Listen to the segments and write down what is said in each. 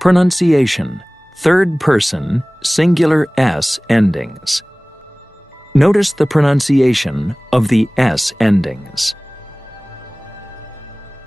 Pronunciation Third person, singular S endings. Notice the pronunciation of the S endings.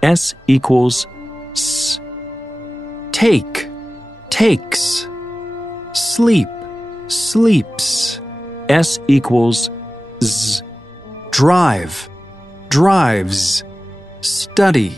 S equals S. Take, takes. Sleep, sleeps. S equals Z. Drive, drives. Study,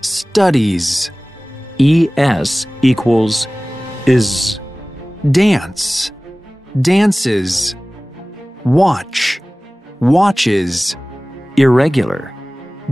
studies. ES equals is. Dance, dances. Watch, watches. Irregular,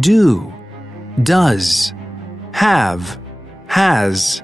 do, does. Have, has.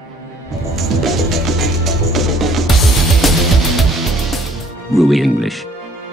Rui English.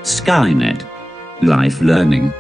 Skynet. Life learning.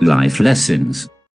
Life lessons.